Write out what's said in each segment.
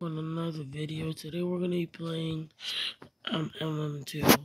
on another video. Today we're gonna be playing um MM2.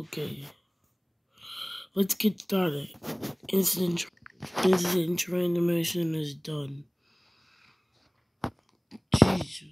Okay. Let's get started. Instant instant transmission is done. Jesus.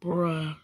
Bruh.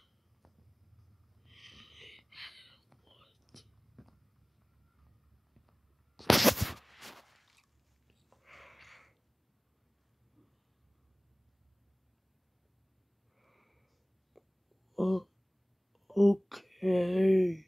Okay.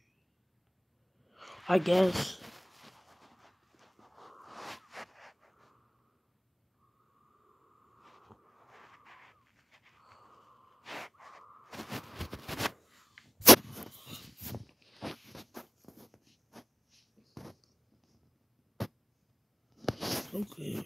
I guess. Okay.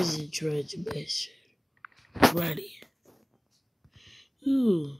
This is transmission. Ready. Ooh.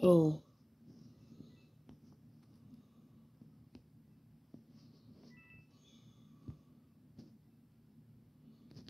Oh.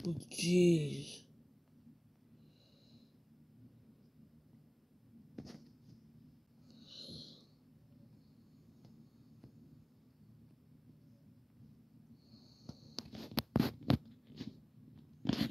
oh. Jeez.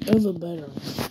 Ever better.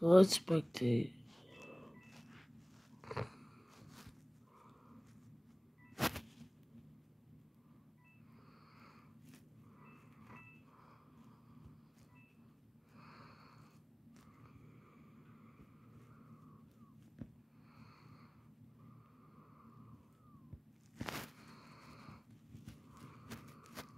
Let's spectate.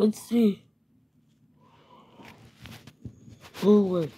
Let's see. Oh,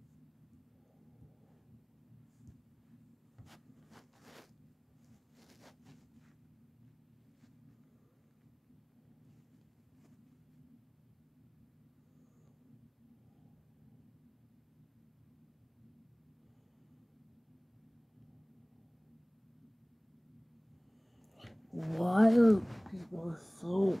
Why are people so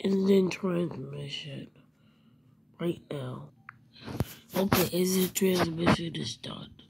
instant transmission right now? Okay, is the transmission is done.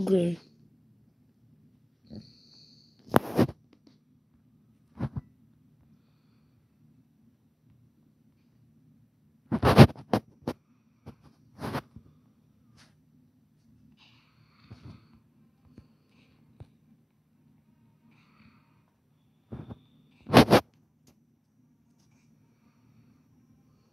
Okay.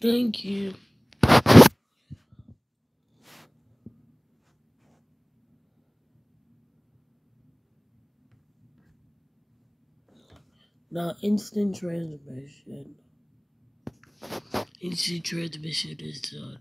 Thank you. Now, instant transmission. Instant transmission is done.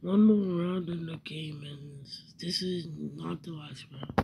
One more round in the game ends. This is not the last round.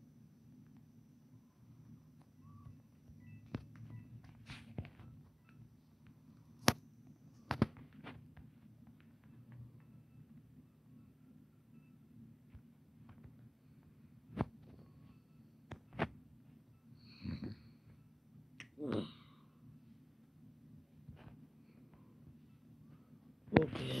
Okay.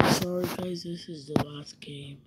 I'm sorry, guys. This is the last game.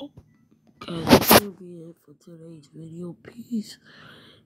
Oh, guys, that's gonna be it for today's video. Peace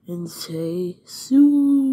and say soon.